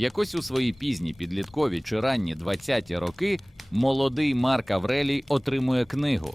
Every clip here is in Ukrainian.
Якось у свої пізні підліткові чи ранні 20-ті роки молодий Марк Аврелій отримує книгу.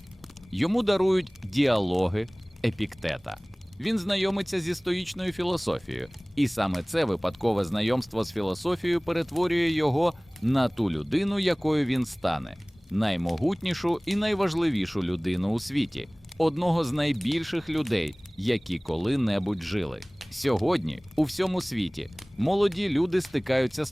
Йому дарують діалоги Епіктета. Він знайомиться зі стоїчною філософією, і саме це випадкове знайомство з філософією перетворює його на ту людину, якою він стане наймогутнішу і найважливішу людину у світі, одного з найбільших людей, які коли-небудь жили. Сьогодні у всьому світі молоді люди стикаються з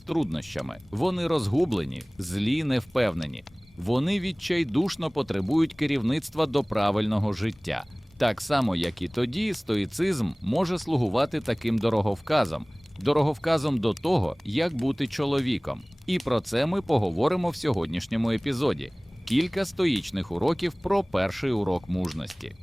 труднощами. Вони розгублені, злі, невпевнені. Вони відчайдушно потребують керівництва до правильного життя. Так само, як і тоді, стоїцизм може слугувати таким дороговказом, дороговказом до того, як бути чоловіком. І про це ми поговоримо в сьогоднішньому епізоді. Кілька стоїчних уроків про перший урок мужності.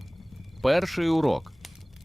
Перший урок.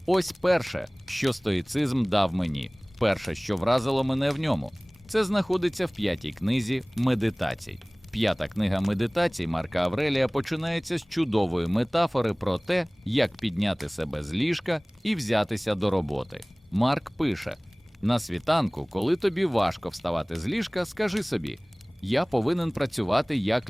Ось перше, що стоїцизм дав мені. Перше, що вразило мене в ньому, це знаходиться в п'ятій книзі медитацій. П'ята книга медитацій Марка Аврелія починається з чудової метафори про те, як підняти себе з ліжка і взятися до роботи. Марк пише: на світанку, коли тобі важко вставати з ліжка, скажи собі: я повинен працювати як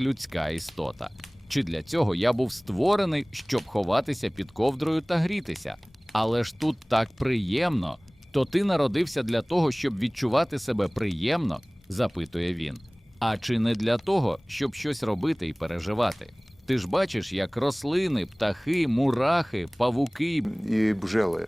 людська істота. Чи для цього я був створений, щоб ховатися під ковдрою та грітися? Але ж тут так приємно. То ти народився для того, щоб відчувати себе приємно? запитує він. А чи не для того, щоб щось робити і переживати? Ти ж бачиш, як рослини, птахи, мурахи, павуки і бжели.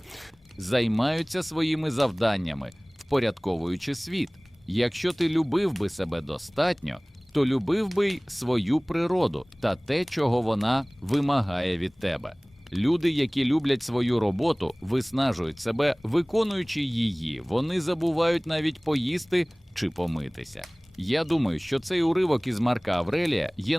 займаються своїми завданнями, впорядковуючи світ. Якщо ти любив би себе достатньо, то любив би й свою природу та те, чого вона вимагає від тебе. Люди, які люблять свою роботу, виснажують себе, виконуючи її. Вони забувають навіть поїсти чи помитися. Я думаю, що цей уривок із Марка Аврелія є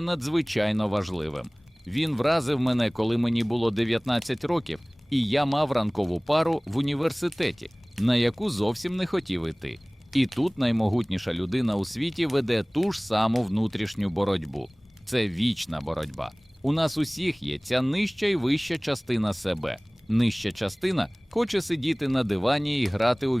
надзвичайно важливим. Він вразив мене, коли мені було 19 років, і я мав ранкову пару в університеті, на яку зовсім не хотів іти. І тут наймогутніша людина у світі веде ту ж саму внутрішню боротьбу. Це вічна боротьба. У нас усіх є ця нижча і вища частина себе. Нижча частина хоче сидіти на дивані і грати у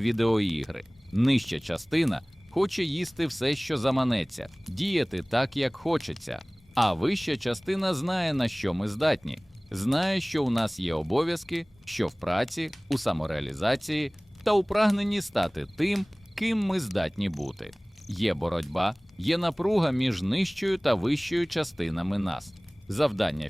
відеоігри. Нижча частина хоче їсти все, що заманеться, діяти так, як хочеться. А вища частина знає, на що ми здатні, знає, що у нас є обов'язки, що в праці, у самореалізації та у прагненні стати тим, ким ми здатні бути. Є боротьба, є напруга між нижчою та вищою частинами нас. Завдання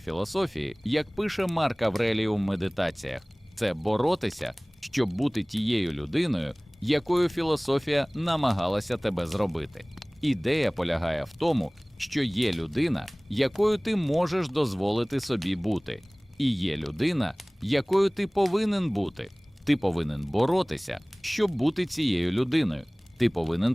філософії, як пише Марк Аврелій у медитаціях, це боротися, щоб бути тією людиною, якою філософія намагалася тебе зробити. Ідея полягає в тому, що є людина, якою ти можеш дозволити собі бути, і є людина, якою ти повинен бути. Ти повинен боротися, щоб бути цією людиною. Ти повинен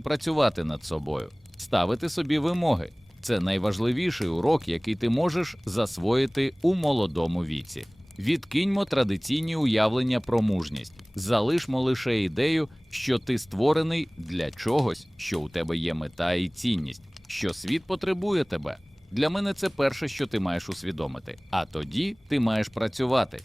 працювати над собою, ставити собі вимоги. Це найважливіший урок, який ти можеш засвоїти у молодому віці. Відкиньмо традиційні уявлення про мужність, залишмо лише ідею, що ти створений для чогось, що у тебе є мета і цінність, що світ потребує тебе. Для мене це перше, що ти маєш усвідомити. А тоді ти маєш працювати,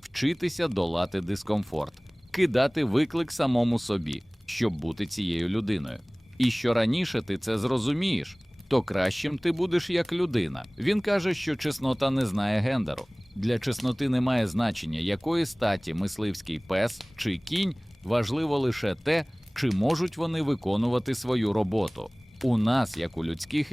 вчитися долати дискомфорт, кидати виклик самому собі, щоб бути цією людиною. І що раніше ти це зрозумієш, то кращим ти будеш як людина. Він каже, що чеснота не знає гендеру. Для чесноти немає значення, якої статі мисливський пес чи кінь, важливо лише те, чи можуть вони виконувати свою роботу. У нас, як у людських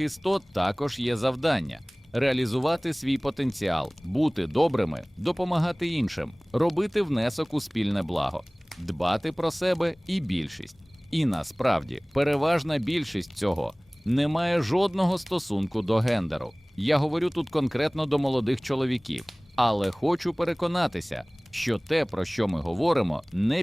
істот, також є завдання реалізувати свій потенціал, бути добрими, допомагати іншим, робити внесок у спільне благо, дбати про себе і більшість. І насправді переважна більшість цього не має жодного стосунку до гендеру. Я говорю тут конкретно до молодих чоловіків, але хочу переконатися, що те, про що ми говоримо, не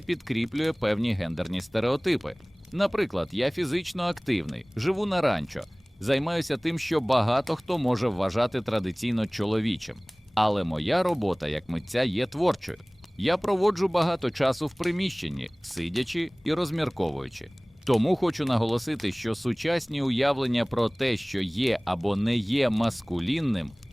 підкріплює певні гендерні стереотипи. Наприклад, я фізично активний, живу на ранчо, займаюся тим, що багато хто може вважати традиційно чоловічим. Але моя робота як митця є творчою. Я проводжу багато часу в приміщенні, сидячи і розмірковуючи. Тому хочу наголосити, що сучасні уявлення про те, що є або не є маскулінним,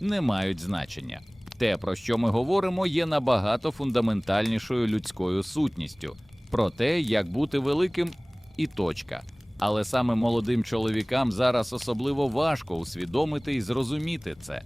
не мають значення. Те, про що ми говоримо, є набагато фундаментальнішою людською сутністю про те, як бути великим і точка. Але саме молодим чоловікам зараз особливо важко усвідомити і зрозуміти це.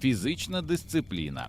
Фізична дисципліна.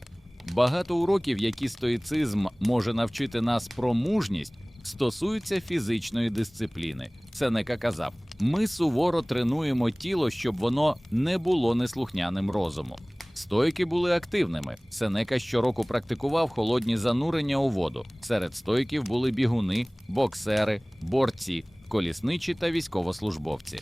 Багато уроків, які стоїцизм може навчити нас про мужність, стосуються фізичної дисципліни. Сенека казав: ми суворо тренуємо тіло, щоб воно не було неслухняним розумом. Стойки були активними. Сенека щороку практикував холодні занурення у воду. Серед стойків були бігуни, боксери, борці, колісничі та військовослужбовці.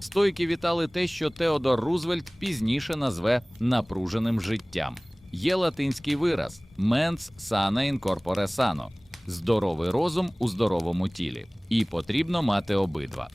Стойки вітали те, що Теодор Рузвельт пізніше назве напруженим життям. Є латинський вираз mens sana in corpore sano – здоровий розум у здоровому тілі, і потрібно мати обидва.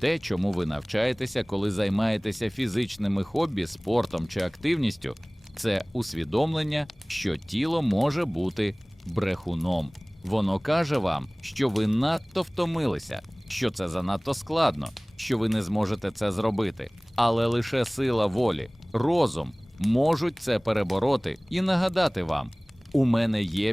Те, чому ви навчаєтеся, коли займаєтеся фізичними хобі, спортом чи активністю, це усвідомлення, що тіло може бути брехуном. Воно каже вам, що ви надто втомилися, що це занадто складно, що ви не зможете це зробити. Але лише сила волі, розум можуть це перебороти і нагадати вам: у мене є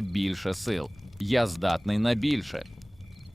більше сил, я здатний на більше.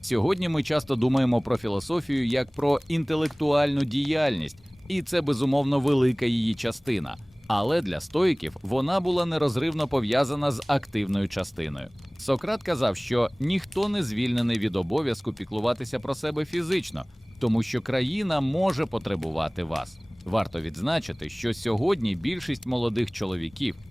Сьогодні ми часто думаємо про філософію як про інтелектуальну діяльність, і це безумовно велика її частина. Але для стоїків вона була нерозривно пов'язана з активною частиною. Сократ казав, що ніхто не звільнений від обов'язку піклуватися про себе фізично, тому що країна може потребувати вас. Варто відзначити, що сьогодні більшість молодих чоловіків,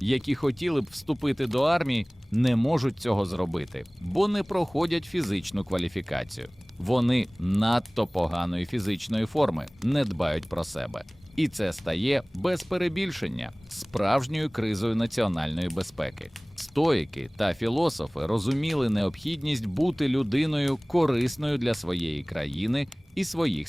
які хотіли б вступити до армії, не можуть цього зробити, бо не проходять фізичну кваліфікацію. Вони надто поганої фізичної форми, не дбають про себе. І це стає без перебільшення справжньою кризою національної безпеки. Стоїки та філософи розуміли необхідність бути людиною корисною для своєї країни і своїх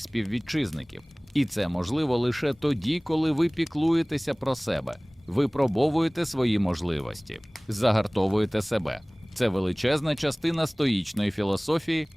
співвітчизників. І це можливо лише тоді, коли ви піклуєтеся про себе, випробовуєте свої можливості, загартовуєте себе. Це величезна частина стоїчної філософії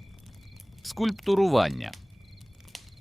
скульптурування.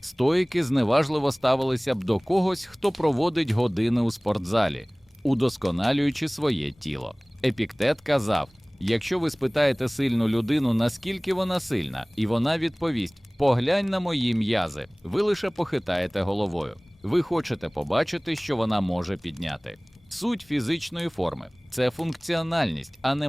Стоїки зневажливо ставилися б до когось, хто проводить години у спортзалі, удосконалюючи своє тіло. Епіктет казав: якщо ви спитаєте сильну людину, наскільки вона сильна, і вона відповість: поглянь на мої м'язи, ви лише похитаєте головою. Ви хочете побачити, що вона може підняти. Суть фізичної форми це функціональність, а не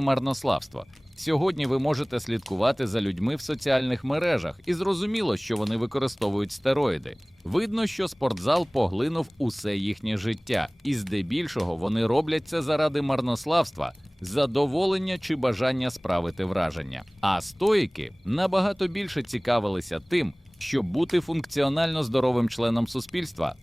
марнославство. Сьогодні ви можете слідкувати за людьми в соціальних мережах, і зрозуміло, що вони використовують стероїди. Видно, що спортзал поглинув усе їхнє життя, і здебільшого вони роблять це заради марнославства, задоволення чи бажання справити враження. А стоїки набагато більше цікавилися тим, щоб бути функціонально здоровим членом суспільства,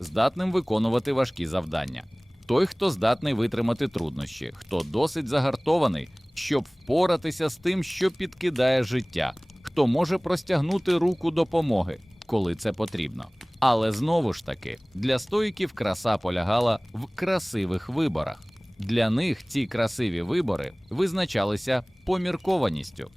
здатним виконувати важкі завдання. Той, хто здатний витримати труднощі, хто досить загартований, щоб впоратися з тим, що підкидає життя, хто може простягнути руку допомоги, коли це потрібно. Але знову ж таки, для стоїків краса полягала в красивих виборах. Для них ці красиві вибори визначалися поміркованістю.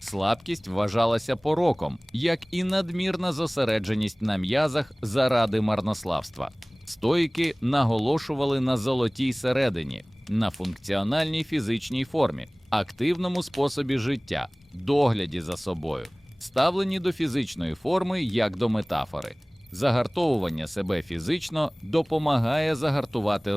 Слабкість вважалася пороком, як і надмірна зосередженість на м'язах заради марнославства. Стоїки наголошували на золотій середині, на функціональній фізичній формі, активному способі життя, догляді за собою, ставлені до фізичної форми як до метафори. Загартовування себе фізично допомагає загартувати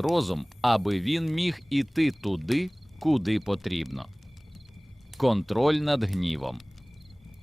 розум, аби він міг іти туди, куди потрібно. Контроль над гнівом.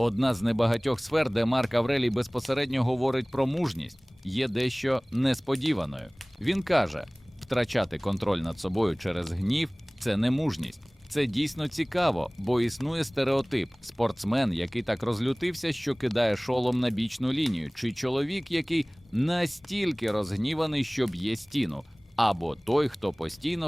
Одна з небагатьох сфер, де Марк Аврелій безпосередньо говорить про мужність, є дещо несподіваною. Він каже: втрачати контроль над собою через гнів це не мужність. Це дійсно цікаво, бо існує стереотип: спортсмен, який так розлютився, що кидає шолом на бічну лінію, чи чоловік, який настільки розгніваний, що б'є стіну, або той, хто постійно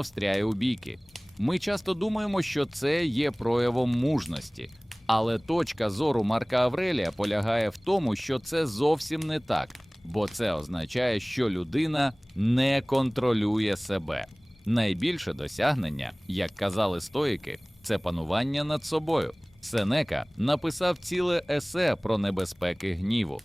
встряє у бійки. Ми часто думаємо, що це є проявом мужності. Але точка зору Марка Аврелія полягає в тому, що це зовсім не так, бо це означає, що людина не контролює себе. Найбільше досягнення, як казали стоїки, це панування над собою. Сенека написав ціле есе про небезпеки гніву.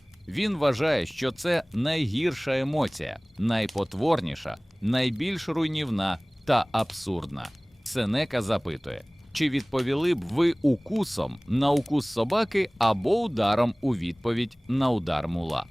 Він вважає, що це найгірша емоція, найпотворніша, найбільш руйнівна та абсурдна. Сенека запитує, Чи відповіли б ви укусом на укус собаки або ударом у відповідь на удар мула?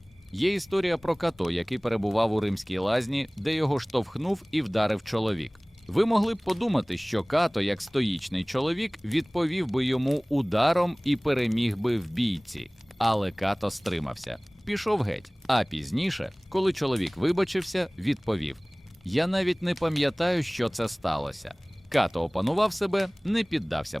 Є історія про като, який перебував у римській лазні, де його штовхнув і вдарив чоловік. Ви могли б подумати, що като, як стоїчний чоловік, відповів би йому ударом і переміг би в бійці. Але като стримався, пішов геть. А пізніше, коли чоловік вибачився, відповів: Я навіть не пам'ятаю, що це сталося. Като опанував себе, не піддався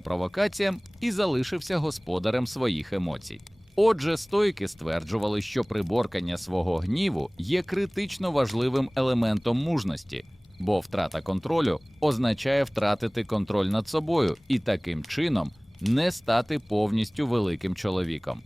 провокаціям і залишився господарем своїх емоцій. Отже, стойки стверджували, що приборкання свого гніву є критично важливим елементом мужності, бо втрата контролю означає втратити контроль над собою і таким чином не стати повністю великим чоловіком.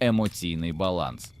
Емоційний баланс.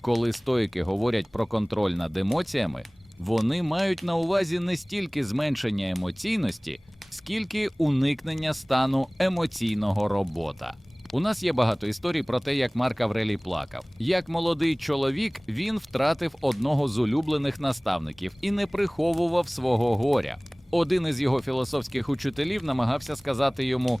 Коли стоїки говорять про контроль над емоціями, вони мають на увазі не стільки зменшення емоційності, скільки уникнення стану емоційного робота. У нас є багато історій про те, як Марк Аврелій плакав. Як молодий чоловік він втратив одного з улюблених наставників і не приховував свого горя. Один із його філософських учителів намагався сказати йому: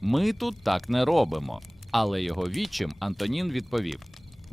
Ми тут так не робимо. Але його відчим Антонін відповів: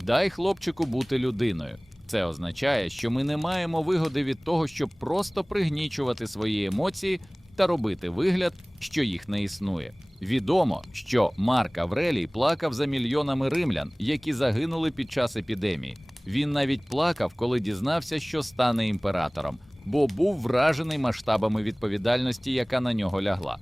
Дай хлопчику бути людиною. Це означає, що ми не маємо вигоди від того, щоб просто пригнічувати свої емоції та робити вигляд, що їх не існує. Відомо, що Марк Аврелій плакав за мільйонами римлян, які загинули під час епідемії. Він навіть плакав, коли дізнався, що стане імператором, бо був вражений масштабами відповідальності, яка на нього лягла.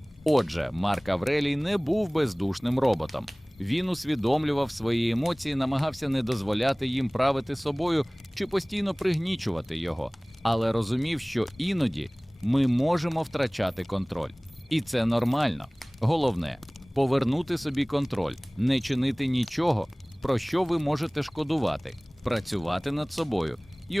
Отже, Марк Аврелій не був бездушним роботом. Він усвідомлював свої емоції, намагався не дозволяти їм правити собою чи постійно пригнічувати його, але розумів, що іноді ми можемо втрачати контроль. І це нормально. Головне повернути собі контроль, не чинити нічого, про що ви можете шкодувати, працювати над собою і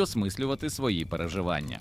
осмислювати свої переживання.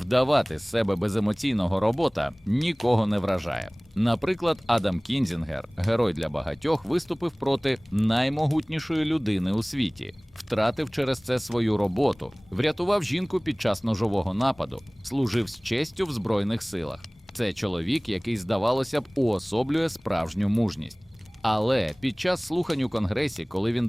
Вдавати з себе беземоційного робота нікого не вражає. Наприклад, Адам Кінзінгер, герой для багатьох, виступив проти наймогутнішої людини у світі, втратив через це свою роботу, врятував жінку під час ножового нападу, служив з честю в збройних силах. Це чоловік, який, здавалося б, уособлює справжню мужність. Але під час слухань у конгресі, коли він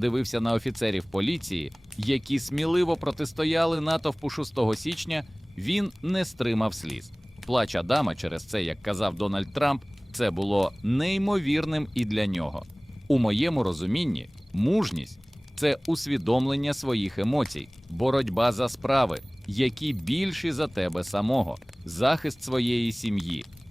дивився на офіцерів поліції, які сміливо протистояли натовпу 6 січня, він не стримав сліз. Плач Адама через це, як казав Дональд Трамп, це було неймовірним і для нього. У моєму розумінні, мужність це усвідомлення своїх емоцій, боротьба за справи, які більші за тебе самого, захист своєї сім'ї,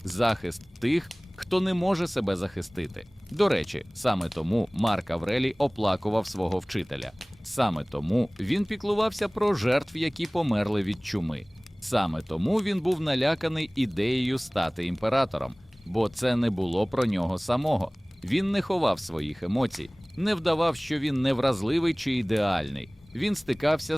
захист тих, хто не може себе захистити. До речі, саме тому Марк Аврелій оплакував свого вчителя. Саме тому він піклувався про жертв, які померли від чуми. Саме тому він був наляканий ідеєю стати імператором, бо це не було про нього самого. Він не ховав своїх емоцій, не вдавав, що він невразливий чи ідеальний. Він стикався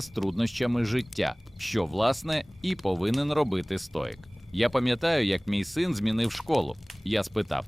з труднощами життя, що власне і повинен робити стоїк. Я пам'ятаю, як мій син змінив школу. Я спитав: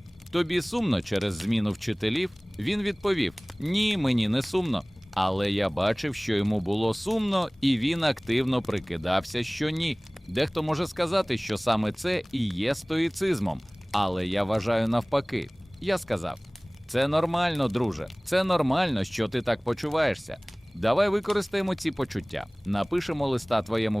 тобі сумно через зміну вчителів? Він відповів: Ні, мені не сумно. Але я бачив, що йому було сумно, і він активно прикидався, що ні. Дехто може сказати, що саме це і є стоїцизмом, але я вважаю навпаки. Я сказав: це нормально, друже, це нормально, що ти так почуваєшся. Давай використаємо ці почуття, напишемо листа твоєму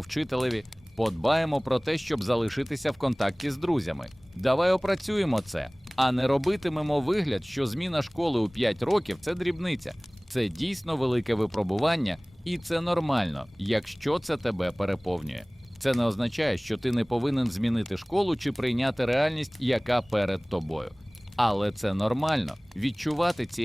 вчителеві, подбаємо про те, щоб залишитися в контакті з друзями. Давай опрацюємо це, а не робитимемо вигляд, що зміна школи у 5 років це дрібниця. Це дійсно велике випробування, і це нормально, якщо це тебе переповнює. Це не означає, що ти не повинен змінити школу чи прийняти реальність, яка перед тобою. Але це нормально відчувати ці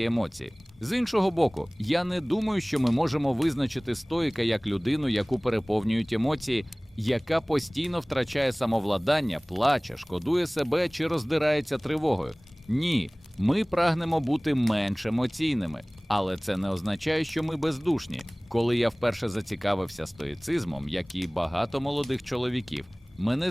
емоції. З іншого боку, я не думаю, що ми можемо визначити стоїка як людину, яку переповнюють емоції, яка постійно втрачає самовладання, плаче, шкодує себе чи роздирається тривогою. Ні, ми прагнемо бути менш емоційними, але це не означає, що ми бездушні. Коли я вперше зацікавився стоїцизмом, як і багато молодих чоловіків, мене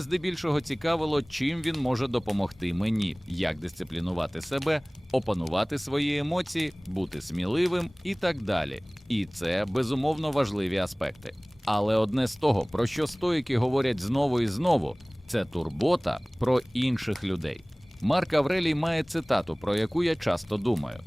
здебільшого цікавило, чим він може допомогти мені, як дисциплінувати себе, опанувати свої емоції, бути сміливим і так далі. І це безумовно важливі аспекти. Але одне з того, про що стоїки говорять знову і знову, це турбота про інших людей. Марк Аврелій має цитату, про яку я часто думаю: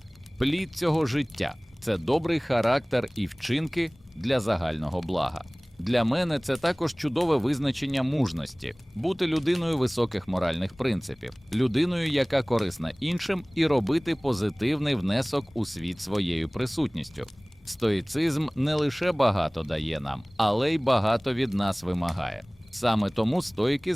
плід цього життя це добрий характер і вчинки для загального блага. Для мене це також чудове визначення мужності бути людиною високих моральних принципів, людиною, яка корисна іншим, і робити позитивний внесок у світ своєю присутністю. Стоїцизм не лише багато дає нам, але й багато від нас вимагає. Саме тому стоїки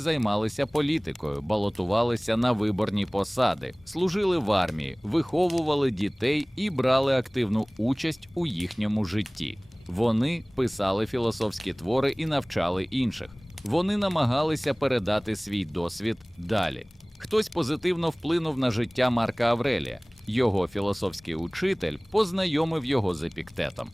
займалися політикою, балотувалися на виборні посади, служили в армії, виховували дітей і брали активну участь у їхньому житті. Вони писали філософські твори і навчали інших. Вони намагалися передати свій досвід далі. Хтось позитивно вплинув на життя Марка Аврелія. Його філософський учитель познайомив його з епіктетом.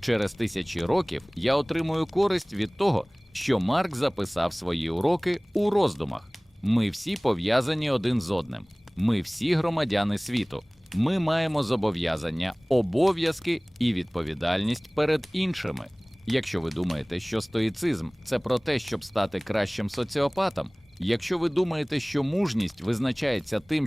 Через тисячі років я отримую користь від того, що Марк записав свої уроки у роздумах. Ми всі пов'язані один з одним. Ми всі громадяни світу. Ми маємо зобов'язання, обов'язки і відповідальність перед іншими. Якщо ви думаєте, що стоїцизм це про те, щоб стати кращим соціопатом, якщо ви думаєте, що мужність визначається тим,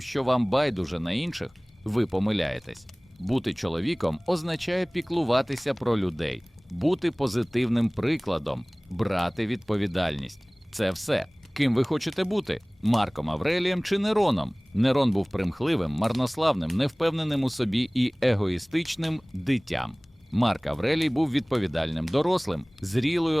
що вам байдуже на інших, ви помиляєтесь. Бути чоловіком означає піклуватися про людей, бути позитивним прикладом, брати відповідальність. Це все. Ким ви хочете бути? Марком Аврелієм чи Нероном? Нерон був примхливим, марнославним, невпевненим у собі і егоїстичним дитям. Марк Аврелій був відповідальним дорослим, зрілою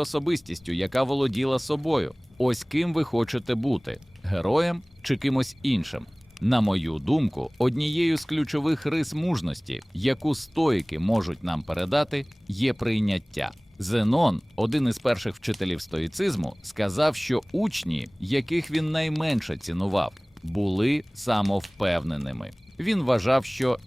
особистістю, яка володіла собою. Ось ким ви хочете бути героєм чи кимось іншим. На мою думку, однією з ключових рис мужності, яку стоїки можуть нам передати, є прийняття. Зенон, один із перших вчителів стоїцизму, сказав, що учні, яких він найменше цінував, були самовпевненими. Він вважав, що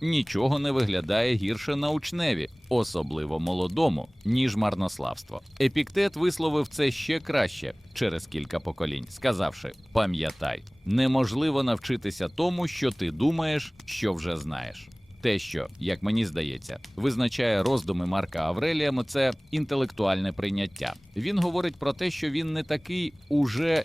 нічого не виглядає гірше на учневі, особливо молодому, ніж марнославство. Епіктет висловив це ще краще через кілька поколінь, сказавши: пам'ятай, неможливо навчитися тому, що ти думаєш, що вже знаєш. Те, що, як мені здається, визначає роздуми Марка Аврелія, це інтелектуальне прийняття. Він говорить про те, що він не такий уже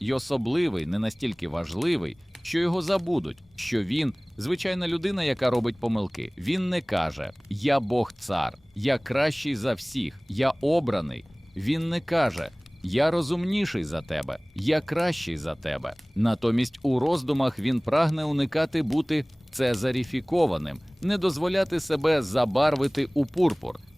й особливий, не настільки важливий, що його забудуть, що він звичайна людина, яка робить помилки. Він не каже: Я Бог цар, я кращий за всіх, я обраний. Він не каже. Я розумніший за тебе, я кращий за тебе. Натомість у роздумах він прагне уникати бути цезаріфікованим, не дозволяти себе забарвити у пурпур.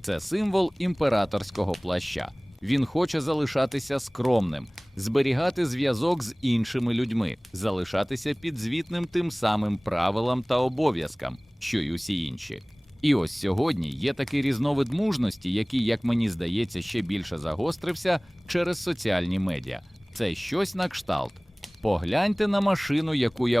Це символ імператорського плаща. Він хоче залишатися скромним, зберігати зв'язок з іншими людьми, залишатися підзвітним тим самим правилам та обов'язкам, що й усі інші. І ось сьогодні є такий різновид мужності, який, як мені здається, ще більше загострився через соціальні медіа. Це щось на кшталт. Погляньте на машину, яку я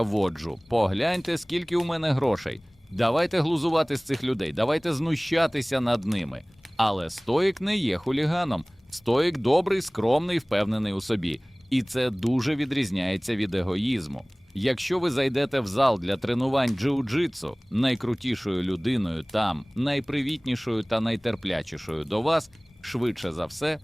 воджу. Погляньте, скільки у мене грошей. Давайте глузувати з цих людей, давайте знущатися над ними. Але стоїк не є хуліганом. Стоїк добрий, скромний, впевнений у собі. І це дуже відрізняється від егоїзму. Якщо ви зайдете в зал для тренувань джиу-джитсу, найкрутішою людиною там, найпривітнішою та найтерплячішою до вас, швидше за все,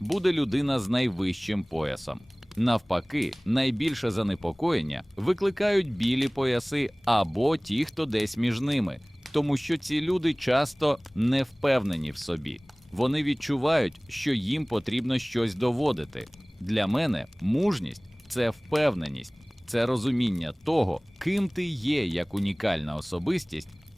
буде людина з найвищим поясом. Навпаки, найбільше занепокоєння викликають білі пояси або ті, хто десь між ними, тому що ці люди часто не впевнені в собі. Вони відчувають, що їм потрібно щось доводити. Для мене мужність це впевненість, це розуміння того, ким ти є як унікальна особистість,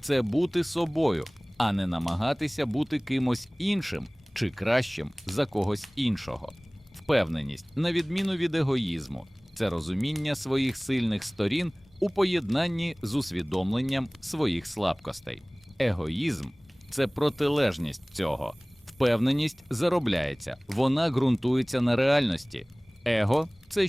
це бути собою, а не намагатися бути кимось іншим чи кращим за когось іншого. Впевненість, на відміну від егоїзму, це розуміння своїх сильних сторін у поєднанні з усвідомленням своїх слабкостей. Егоїзм це протилежність цього. Впевненість заробляється, вона ґрунтується на реальності. Его це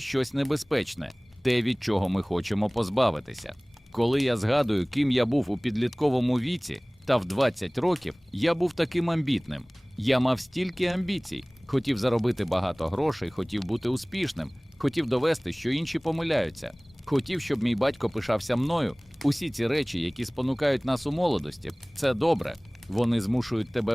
щось небезпечне, те, від чого ми хочемо позбавитися. Коли я згадую, ким я був у підлітковому віці, та в 20 років я був таким амбітним. Я мав стільки амбіцій, хотів заробити багато грошей, хотів бути успішним, хотів довести, що інші помиляються. Хотів, щоб мій батько пишався мною. Усі ці речі, які спонукають нас у молодості, це добре. Вони змушують тебе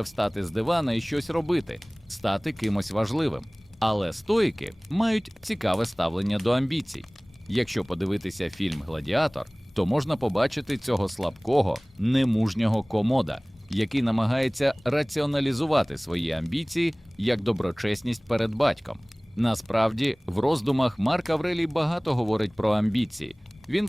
встати з дивана і щось робити, стати кимось важливим. Але стоїки мають цікаве ставлення до амбіцій. Якщо подивитися фільм Гладіатор, то можна побачити цього слабкого, немужнього комода, який намагається раціоналізувати свої амбіції як доброчесність перед батьком. Насправді, в роздумах Марк Аврелій багато говорить про амбіції. Він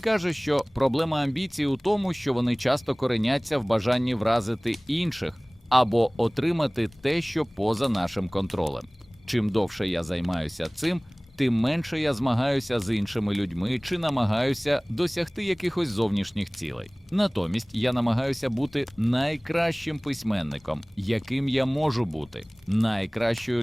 каже, що проблема амбіцій у тому, що вони часто кореняться в бажанні вразити інших або отримати те, що поза нашим контролем. Чим довше я займаюся цим, тим менше я змагаюся з іншими людьми чи намагаюся досягти якихось зовнішніх цілей. Натомість я намагаюся бути найкращим письменником, яким я можу бути, найкращою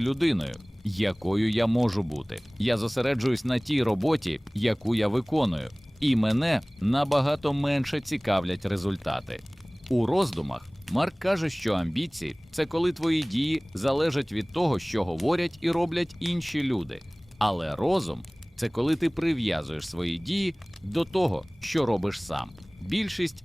людиною, якою я можу бути. Я зосереджуюсь на тій роботі, яку я виконую, і мене набагато менше цікавлять результати. У роздумах Марк каже, що амбіції це коли твої дії залежать від того, що говорять і роблять інші люди. Але розум це коли ти прив'язуєш свої дії до того, що робиш сам. Більшість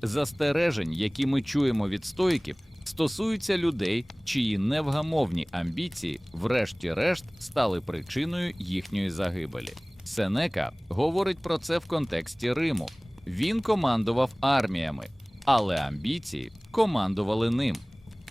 застережень, які ми чуємо від стоїків, стосуються людей, чиї невгамовні амбіції, врешті-решт, стали причиною їхньої загибелі. Сенека говорить про це в контексті Риму. Він командував арміями, але амбіції командували ним.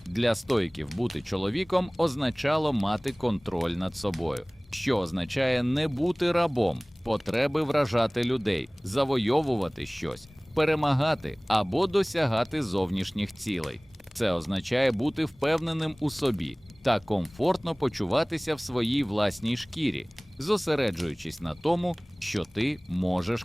Для стоїків бути чоловіком означало мати контроль над собою, що означає не бути рабом, потреби вражати людей, завойовувати щось, перемагати або досягати зовнішніх цілей. Це означає бути впевненим у собі та комфортно почуватися в своїй власній шкірі, зосереджуючись на тому, що ти можеш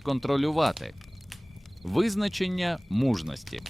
контролювати. Визначення мужності.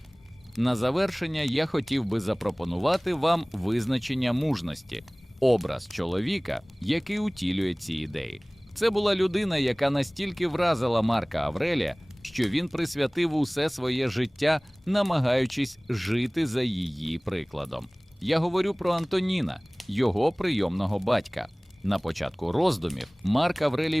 На завершення я хотів би запропонувати вам визначення мужності, образ чоловіка, який утілює ці ідеї. Це була людина, яка настільки вразила Марка Аврелія, що він присвятив усе своє життя, намагаючись жити за її прикладом. Я говорю про Антоніна, його прийомного батька. На початку роздумів Марк Аврелій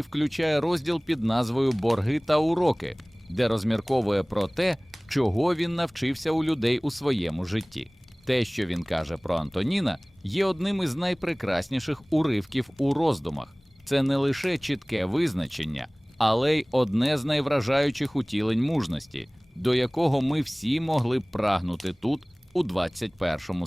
включає розділ під назвою Борги та уроки, де розмірковує про те, чого він навчився у людей у своєму житті. Те, що він каже про Антоніна, є одним із найпрекрасніших уривків у роздумах. Це не лише чітке визначення, але й одне з найвражаючих утілень мужності, до якого ми всі могли б прагнути тут, у 21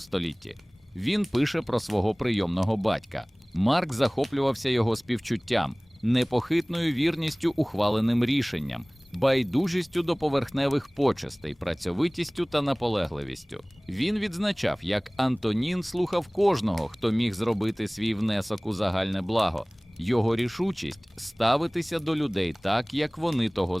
столітті. Він пише про свого прийомного батька. Марк захоплювався його співчуттям, непохитною вірністю ухваленим рішенням, байдужістю до поверхневих почестей, працьовитістю та наполегливістю. Він відзначав, як Антонін слухав кожного, хто міг зробити свій внесок у загальне благо. Його рішучість ставитися до людей так, як вони того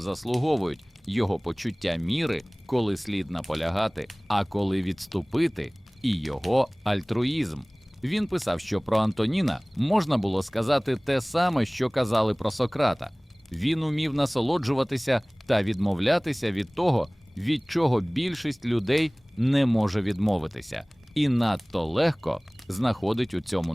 заслуговують, його почуття міри, коли слід наполягати, а коли відступити, і його альтруїзм. Він писав, що про Антоніна можна було сказати те саме, що казали про Сократа. Він умів насолоджуватися та відмовлятися від того, від чого більшість людей не може відмовитися, і надто легко знаходить у цьому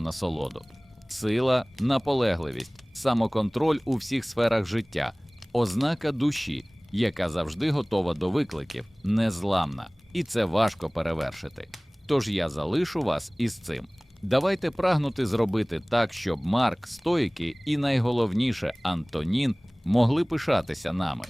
насолоду. Сила, наполегливість, самоконтроль у всіх сферах життя, ознака душі, яка завжди готова до викликів, незламна, і це важко перевершити. Тож я залишу вас із цим. Давайте прагнути зробити так, щоб Марк, стоїки і найголовніше Антонін могли пишатися нами.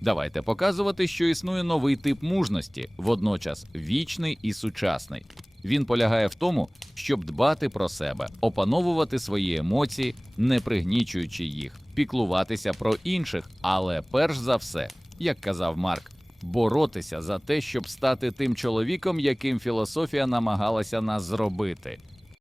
Давайте показувати, що існує новий тип мужності, водночас вічний і сучасний. Він полягає в тому, щоб дбати про себе, опановувати свої емоції, не пригнічуючи їх, піклуватися про інших, але перш за все, як казав Марк, боротися за те, щоб стати тим чоловіком, яким філософія намагалася нас зробити.